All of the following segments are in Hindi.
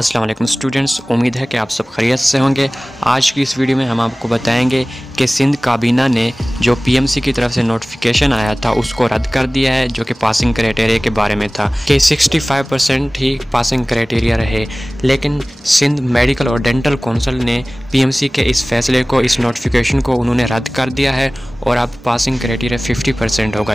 अस्सलाम वालेकुम स्टूडेंट्स, उम्मीद है कि आप सब खैरियत से होंगे। आज की इस वीडियो में हम आपको बताएँगे कि सिंध काबीना ने जो पीएमसी की तरफ़ से नोटिफिकेशन आया था, उसको रद्द कर दिया है, जो कि पासिंग क्राइटेरिया के बारे में था। कि 65 परसेंट ही पासिंग क्राइटेरिया रहे, लेकिन सिंध मेडिकल और डेंटल काउंसिल ने पीएमसी के इस फैसले को, इस नोटिफिकेशन को उन्होंने रद्द कर दिया है, और अब पासिंग क्राइटेरिया फिफ्टी परसेंट होगा।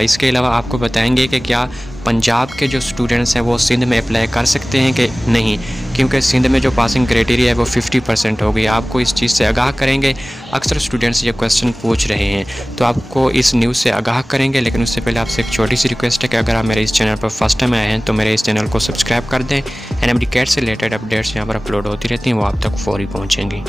इसके अलावा आपको बताएँगे कि क्या पंजाब के जो स्टूडेंट्स हैं, वो सिंध में अप्लाई कर सकते हैं कि नहीं? क्योंकि सिंध में जो पासिंग क्राइटेरिया है, वो 50 परसेंट हो गई। आपको इस चीज़ से आगाह करेंगे? अक्सर स्टूडेंट्स ये क्वेश्चन पूछ रहे हैं। तो आपको इस न्यूज़ से आगाह करेंगे, लेकिन उससे पहले आपसे एक छोटी सी रिक्वेस्ट है कि अगर आप मेरे इस चैनल पर फ़र्स्ट टाइम आए हैं तो मेरे इस चैनल को सब्सक्राइब कर दें। एन एम से रिलेटेड अपडेट्स यहाँ पर अपलोड होती रहती हैं, वो आप तक फौरी पहुँचेंगी।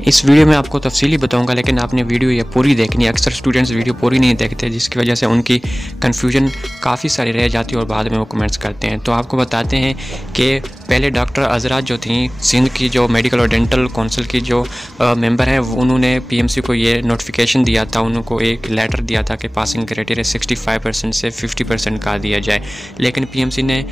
इस वीडियो में आपको तफसीली बताऊँगा, लेकिन आपने वीडियो ये पूरी देखनी अक्सर स्टूडेंट्स वीडियो पूरी नहीं देखते, जिसकी वजह से उनकी कन्फ्यूज़न काफ़ी सारी रह जाती है और बाद में वो कमेंट्स करते हैं। तो आपको बताते हैं कि पहले डॉक्टर अजरा जो थी, सिंध की जो मेडिकल और डेंटल काउंसिल की जो मेंबर हैं उन्होंने पीएमसी को ये नोटिफिकेशन दिया था, उनको एक लेटर दिया था कि पासिंग क्राइटेरिया 65 परसेंट से 50 परसेंट का दिया जाए। लेकिन पीएमसी ने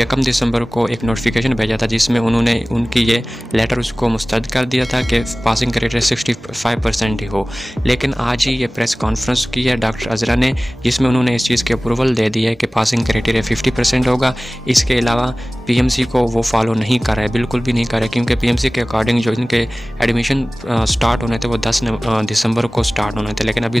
यकम दिसंबर को एक नोटिफिकेशन भेजा था, जिसमें उन्होंने उनकी ये लेटर उसको मुस्तद कर दिया था कि passing criteria sixty five percent ही हो। लेकिन आज ही ये प्रेस कॉन्फ्रेंस की है, डॉक्टर अजरा ने, जिसमें उन्होंने इस चीज़ की अप्रूवल दे दी है कि पासिंग क्राइटेरिया फिफ्टी परसेंट होगा। इसके अलावा पीएमसी को वो फॉलो नहीं कर रहा बिल्कुल भी नहीं कर रहा क्योंकि पीएमसी के अकॉर्डिंग जो इनके एडमिशन स्टार्ट होने थे वो 10 दिसंबर को स्टार्ट होने थे, लेकिन अभी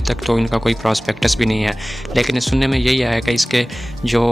तक तो इनका कोई प्रॉस्पेक्टस भी नहीं है। लेकिन सुनने में यही आया कि इसके जो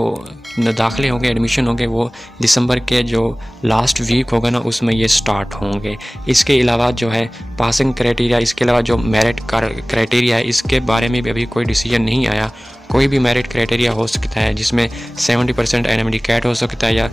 दाखिले होंगे एडमिशन होंगे, वो दिसंबर के जो लास्ट वीक होगा ना, उसमें ये स्टार्ट होंगे। इसके अलावा जो है पासिंग क्राइटेरिया इसके अलावा जो मेरिट क्राइटेरिया है, इसके बारे में भी अभी कोई डिसीज़न नहीं आया। कोई भी मेरिट क्राइटेरिया हो सकता है, जिसमें 70 परसेंट एन एम कैट हो सकता है या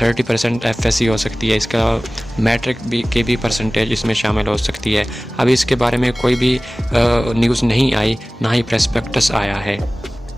थर्टी परसेंट एफ़ हो सकती है। इसका मैट्रिक भी, के भी परसेंटेज इसमें शामिल हो सकती है। अभी इसके बारे में कोई भी न्यूज़ नहीं आई, ना ही प्रेस्पेक्टस आया है।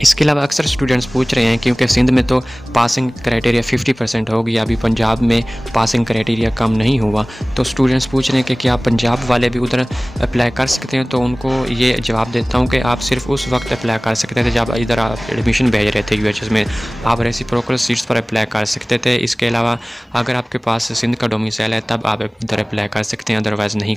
इसके अलावा अक्सर स्टूडेंट्स पूछ रहे हैं क्योंकि सिंध में तो पासिंग क्राइटेरिया 50 परसेंट हो गया अभी पंजाब में पासिंग क्राइटेरिया कम नहीं हुआ। तो स्टूडेंट्स पूछ रहे हैं कि क्या पंजाब वाले भी उधर अप्लाई कर सकते हैं? तो उनको ये जवाब देता हूँ कि आप सिर्फ़ उस वक्त अप्लाई कर सकते थे जब इधर आप एडमिशन भेज रहे थे यू में। आप रेसिप्रोकल सीट्स पर अप्लाई कर सकते थे। इसके अलावा अगर आपके पास सिंध का डोमिसाइल है, तब आप इधर अप्लाई कर सकते हैं अदरवाइज़ नहीं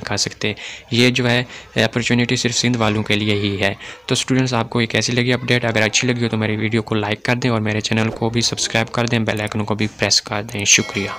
कर सकते। ये जो है अपॉर्चुनिटी सिर्फ़ सिंध वालों के लिए ही है। तो स्टूडेंट्स आपको एक ऐसी लगी अपडेट अगर अच्छी लगी हो तो मेरी वीडियो को लाइक कर दें और मेरे चैनल को भी सब्सक्राइब कर दें, बेल आइकन को भी प्रेस कर दें। शुक्रिया।